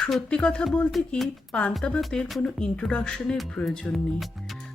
সত্যি কথা বলতে কি, পান্তা ভাতের কোনো ইন্ট্রোডাকশনের প্রয়োজন নেই।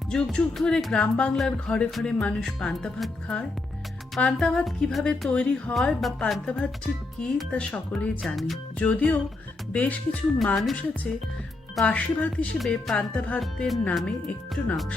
যুগ যুগ ধরে গ্রাম বাংলার ঘরে ঘরে মানুষ পান্তা ভাত খায়। পান্তা ভাত কীভাবে তৈরি হয় বা পান্তা ভাত ঠিক কী, তা সকলেই জানে। যদিও বেশ কিছু মানুষ আছে বাসি ভাত হিসেবে পান্তা ভাতের নামে একটু নাক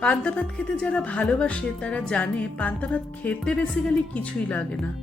পান্তা ভাত খেতে যারা ভালোবাসে, তারা জানে পান্তা ভাত খেতে বেসিক্যালি কিছুই লাগে না।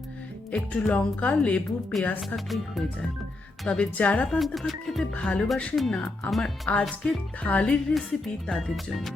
একটু লঙ্কা, লেবু, পেঁয়াজ থাকলেই হয়ে যায়। তবে যারা পান্তা ভাত খেতে ভালোবাসেন না, আমার আজকের থালির রেসিপি তাদের জন্য।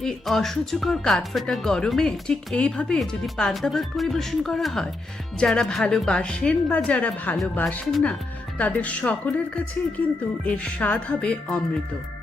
এই অসহ্যকর কাঠফাটা গরমে ঠিক এইভাবে যদি পান্তা ভাত পরিবেশন করা হয়, যারা ভালোবাসেন বা যারা ভালোবাসেন না, তাদের সকলের কাছেই কিন্তু এর স্বাদ হবে অমৃত।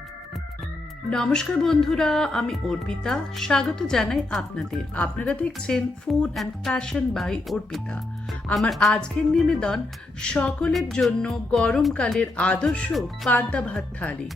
নমস্কার বন্ধুরা, আমি অর্পিতা। স্বাগত জানাই আপনাদের। আপনারা দেখছেন food and fashion by Arpita. আমার আজকের নিবেদন, সকলের জন্য গরমকালের আদর্শ পান্তা ভাত থালি।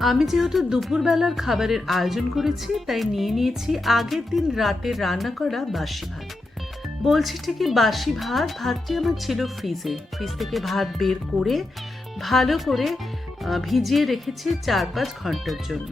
আমি যেহেতু দুপুরবেলার খাবারের আয়োজন করেছি, তাই নিয়ে নিয়েছি আগের দিন রাতে রান্না করা বাসি ভাত। বলছি ঠিকই বাসি ভাত, ভাতটি আমার ছিল ফ্রিজে ফ্রিজ থেকে ভাত বের করে ভালো করে ভিজিয়ে রেখেছি চার পাঁচ ঘণ্টার জন্য।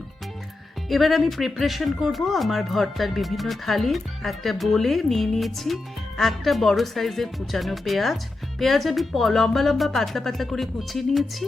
এবার আমি প্রিপারেশন করব আমার ভর্তার বিভিন্ন থালির একটা বলে নিয়ে নিয়েছি, একটা বড় সাইজের কুচানো পেঁয়াজ। পেঁয়াজ আমি লম্বা লম্বা পাতলা পাতলা করে কুচিয়ে নিয়েছি।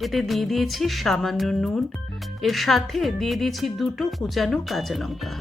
এতে দিয়ে দিয়েছি সামান্য নুন। এর সাথে দিয়ে দিয়েছি দুটো কুচানো কাঁচা লঙ্কা।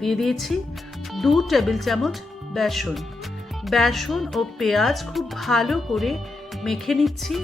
দিয়ে দিয়েছি দু টেবিল চামচ বেসন। বেসন ও পেঁয়াজ খুব ভালো করে মেখে নিচ্ছি।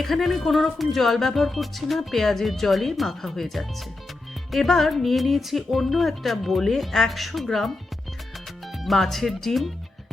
এখানে আমি কোনো রকম জল ব্যবহার করছি না, পেঁয়াজের জলই মাখা হয়ে যাচ্ছে। এবার নিয়ে নিয়েছি অন্য একটা বলে একশো গ্রাম মাছের ডিম।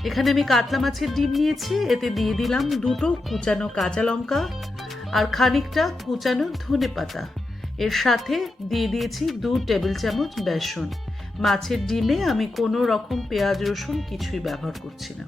এখানে আমি কাতলা মাছের ডিম নিয়েছি, এতে দিয়ে দিলাম দুটো কুচানো কাঁচা লঙ্কা আর খানিকটা কুচানো ধনে পাতা। এর সাথে দিয়ে দিয়েছি দু টেবিল চামচ বেসন। মাছের ডিমে আমি কোনো রকম পেঁয়াজ রসুন কিছুই ব্যবহার করছি না।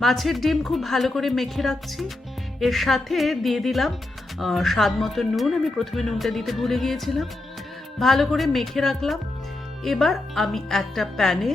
মাছের ডিম খুব ভালো করে মেখে রাখছি। এর সাথে দিয়ে দিলাম স্বাদ মতো নুন। আমি প্রথমে নুনটা দিতে ভুলে গিয়েছিলাম। ভালো করে মেখে রাখলাম। এবার আমি একটা প্যানে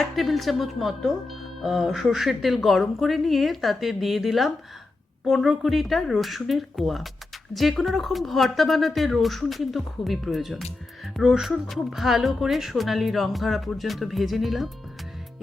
এক টেবিল চামচ মতো সর্ষের তেল গরম করে নিয়ে তাতে দিয়ে দিলাম পনেরো কুড়িটা রসুনের কোয়া। যে কোনো রকম ভর্তা বানাতে রসুন কিন্তু খুবই প্রয়োজন। রসুন খুব ভালো করে সোনালি রং ধরা পর্যন্ত ভেজে নিলাম।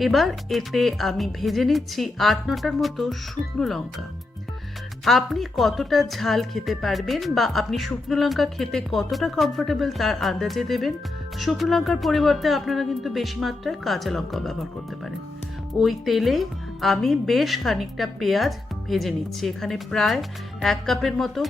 এবার এতে আমি ভেজে নিচ্ছি আট নটার মতো শুকনো লঙ্কা। আপনি কতটা ঝাল খেতে পারবেন বা আপনি শুকনো লঙ্কা খেতে কতটা কমফোর্টেবল তার আন্দাজে দেবেন? শুকনো লঙ্কার পরিবর্তে আপনারা কিন্তু বেশি মাত্রায় কাঁচা লঙ্কা ব্যবহার করতে পারেন। ওই তেলে আমি বেশ খানিকটা পেঁয়াজ ভেজে নিচ্ছি। এখানে প্রায় এক কাপের মতো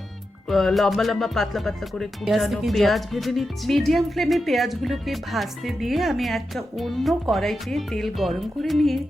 লম্বা লম্বা পাতলা পাতলা করে কুচানো পেঁয়াজ ভেজে নিচ্ছি। মিডিয়াম ফ্লেমে পেঁয়াজগুলোকে ভাজতে দিয়ে আমি একটা অন্য কড়াইতে তেল গরম করে নিয়ে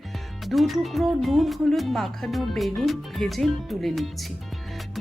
দু টুকরো নুন, হলুদ মাখানো বেগুন ভেজে তুলে নিচ্ছি।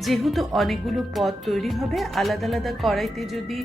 যেহেতু অনেকগুলো পদ তৈরি হবে, আলাদা আলাদা কড়াইতে যদি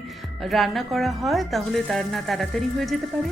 রান্না করা হয়, তাহলে তার না তাড়াতাড়ি হয়ে যেতে পারে।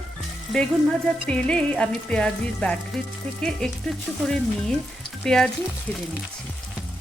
বেগুন ভাজা তেলেই আমি পেঁয়াজির ব্যাটারি থেকে একটু একটু করে নিয়ে পেঁয়াজি ভেজে নিচ্ছি।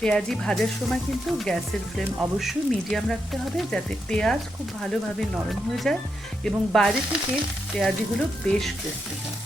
পেঁয়াজি ভাজার সময় কিন্তু গ্যাসের ফ্লেম অবশ্যই মিডিয়াম রাখতে হবে, যাতে পেঁয়াজ খুব ভালোভাবে নরম হয়ে যায় এবং বাইরে থেকে পেঁয়াজিগুলো বেশ করতে হয়।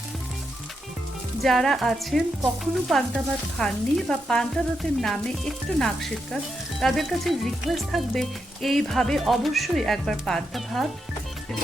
যারা আছেন, কখনো পান্তা ভাত খাননি বা পান্তা ভাতের নামে একটু নাক সিটকান তাদের কাছে রিকোয়েস্ট থাকবে, এইভাবে অবশ্যই একবার পান্তা ভাত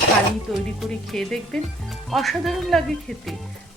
থালি তৈরি করে খেয়ে দেখবেন। অসাধারণ লাগে খেতে।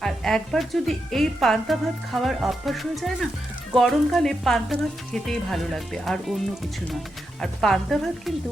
আর একবার যদি এই পান্তা ভাত খাওয়ার অভ্যাস হয়ে যায় না, গরমকালে পান্তা ভাত খেতেই ভালো লাগবে, আর অন্য কিছু নয়। আর পান্তা ভাত কিন্তু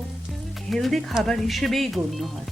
হেলদি খাবার হিসেবেই গণ্য হয়।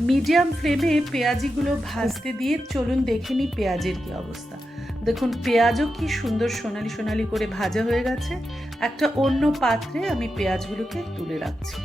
মিডিয়াম ফ্লেমে পেঁয়াজিগুলো ভাজতে দিয়ে চলুন দেখে নিই পেঁয়াজের কি অবস্থা। দেখুন, পেঁয়াজও কি সুন্দর সোনালি সোনালি করে ভাজা হয়ে গেছে। একটা অন্য পাত্রে আমি পেঁয়াজগুলোকে তুলে রাখছি।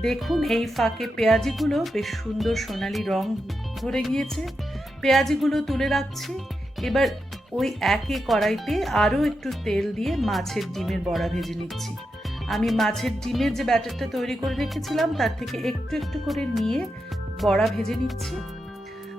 দেখুন, এই ফাঁকে পেঁয়াজিগুলো বেশ সুন্দর সোনালি রং ধরে গিয়েছে। পেঁয়াজিগুলো তুলে রাখছি। এবার ওই একই কড়াইতে আরও একটু তেল দিয়ে মাছের ডিমের বড়া ভেজে নিচ্ছি। আমি মাছের ডিমের যে ব্যাটারটা তৈরি করে রেখেছিলাম, তার থেকে একটু একটু করে নিয়ে বড়া ভেজে নিচ্ছি।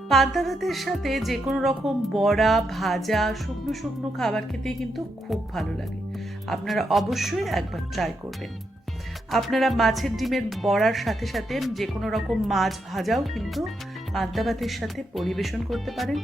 পান্তা ভাতের সাথে যে কোনো রকম বড়া, ভাজা, শুকনো শুকনো খাবার খেতেই কিন্তু খুব ভালো লাগে। আপনারা অবশ্যই একবার ট্রাই করবেন। আপনারা মাছের ডিমের বড়ার সাথে সাথে যে কোনো রকম মাছ ভাজাও কিন্তু পান্তা ভাতের সাথে পরিবেশন করতে পারেন।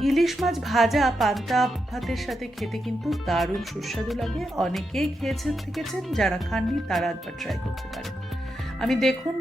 ইলিশ মাছ ভাজা পান্তা ভাতের সাথে খেতে কিন্তু দারুণ সুস্বাদু লাগে। অনেকেই খেয়েছেন, থেকেছেন, যারা খাননি তারা একবার ট্রাই করতে পারেন। আমি দেখুন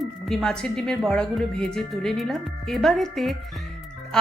মাছের ডিমের বড়াগুলো ভেজে তুলে নিলাম। এবারেতে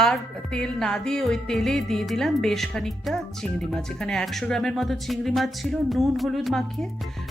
আর তেল না দিয়ে ওই তেলেই দিয়ে দিলাম বেশ খানিকটা চিংড়ি মাছ। এখানে একশো গ্রামের মতো চিংড়ি মাছ ছিল। নুন, হলুদ মাখিয়ে,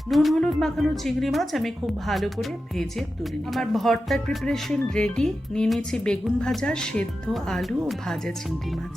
নুন, হলুদ মাখানো চিংড়ি মাছ আমি খুব ভালো করে ভেজে তুলে আমার ভর্তার প্রিপারেশন রেডি নিয়ে নিয়েছি বেগুন ভাজা, সেদ্ধ আলু ও ভাজা চিংড়ি মাছ।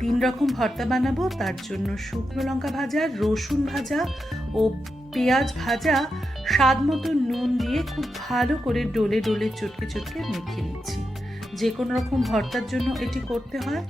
তিন রকম ভর্তা বানাবো। তার জন্য শুকনো লঙ্কা ভাজা, রসুন ভাজা ও পেঁয়াজ ভাজা, স্বাদ মতো নুন দিয়ে খুব ভালো করে ডোলে ডোলে চটকে চটকে মেখে নিচ্ছি। যে কোনো রকম ভর্তার জন্য এটি করতে হয়।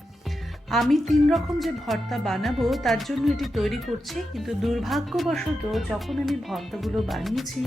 আমি তিন রকম যে ভর্তা বানাবো, তার জন্য এটি তৈরি করছি, কিন্তু দুর্ভাগ্যবশত যখন আমি ভর্তাগুলো বানিয়েছি,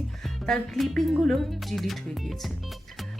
তার ক্লিপিংগুলো ডিলিট হয়ে গিয়েছে।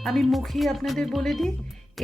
আমি মুখেই আপনাদের বলে দিই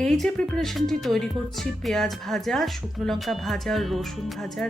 এই যে প্রিপারেশনটি তৈরি করছি, পেঁয়াজ ভাজা, শুকনো লঙ্কা ভাজা, রসুন ভাজার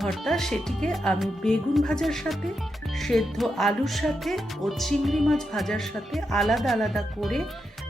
ভর্তা, সেটিকে আমি বেগুন ভাজার সাথে, সেদ্ধ আলুর সাথে ও চিংড়ি মাছ ভাজার সাথে আলাদা আলাদা করে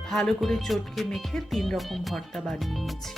ভালো করে চটকে মেখে তিন রকম ভর্তা বানিয়ে নিয়েছি।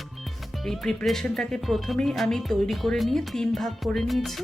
এই প্রিপারেশনটাকে প্রথমেই আমি তৈরি করে নিয়ে তিন ভাগ করে নিয়েছি।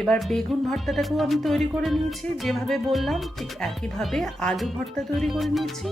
এবার বেগুন ভর্তাটাকেও আমি তৈরি করে নিয়েছি, যেভাবে বললাম ঠিক একইভাবে আলু ভর্তা তৈরি করে নিয়েছি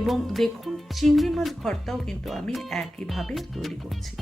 এবং দেখুন চিংড়ি মাছ ভর্তাও কিন্তু আমি একইভাবে তৈরি করছি।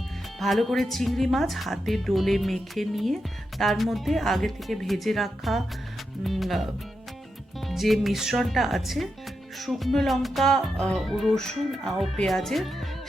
ভালো করে চিংড়ি মাছ হাতে ডোলে মেখে নিয়ে তার মধ্যে আগে থেকে ভেজে রাখা যে মিশ্রণটা আছে, শুকনো লঙ্কা রসুন ও পেঁয়াজের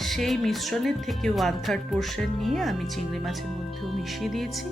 সেই মিশ্রণের থেকে ওয়ান থার্ড পোর্শন নিয়ে আমি চিংড়ি মাছের মধ্যেও মিশিয়ে দিয়েছি।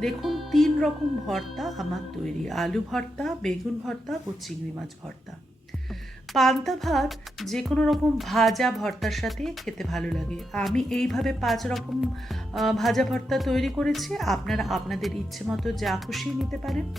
দেখুন, তিন রকম ভর্তা আমার তৈরি। আলু ভর্তা, বেগুন ভর্তা, ও চিংড়ি মাছ ভর্তা। পান্তা ভাত যে কোনো রকম ভাজা ভর্তার সাথে খেতে ভালো লাগে। আমি এইভাবে পাঁচ রকম ভাজা ভর্তা তৈরি করেছি। আপনারা আপনাদের ইচ্ছে মতো যা খুশি নিতে পারেন।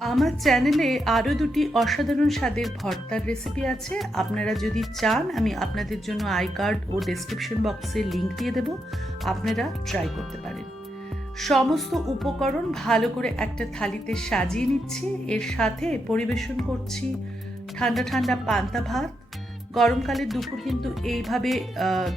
আমার চ্যানেলে আরও দুটি অসাধারণ স্বাদের ভর্তার রেসিপি আছে। আপনারা যদি চান, আমি আপনাদের জন্য আই কার্ড ও ডেসক্রিপশন বক্সে লিঙ্ক দিয়ে দেব। আপনারা ট্রাই করতে পারেন। সমস্ত উপকরণ ভালো করে একটা থালিতে সাজিয়ে নিচ্ছি। এর সাথে পরিবেশন করছি ঠান্ডা ঠান্ডা পান্তা ভাত। গরমকালে দুপুর কিন্তু এইভাবে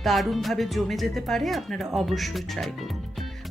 দারুণভাবে জমে যেতে পারে, আপনারা অবশ্যই ট্রাই করুন।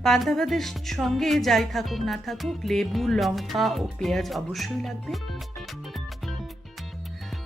পান্তা ভাতের সঙ্গে যাই থাকুক না থাকুক, লেবু, লঙ্কা ও পেঁয়াজ অবশ্যই লাগবে।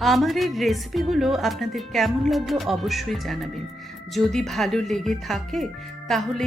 আমার এই রেসিপিগুলো আপনাদের কেমন লাগল অবশ্যই জানাবেন। যদি ভালো লেগে থাকে, তাহলে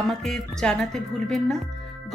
আমাকে জানাতে ভুলবেন না।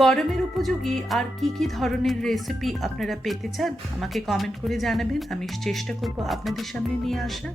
গরমের উপযোগী আর কি কি ধরনের রেসিপি আপনারা পেতে চান, আমাকে কমেন্ট করে জানাবেন। আমি চেষ্টা করব আপনাদের সামনে নিয়ে আসা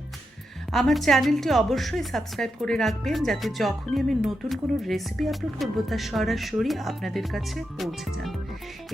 আমার চ্যানেলটি অবশ্যই সাবস্ক্রাইব করে রাখবেন, যাতে যখনই আমি নতুন কোনো রেসিপি আপলোড করব, তা সরাসরি আপনাদের কাছে পৌঁছে যান।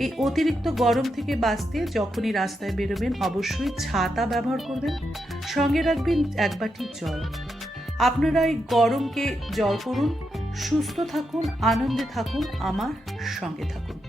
এই অতিরিক্ত গরম থেকে বাঁচতে যখনই রাস্তায় বেরোবেন, অবশ্যই ছাতা ব্যবহার করবেন। সঙ্গে রাখবেন এক বাটি জল। আপনারা এই গরমকে জল করুন সুস্থ থাকুন আনন্দে থাকুন আমার সঙ্গে থাকুন।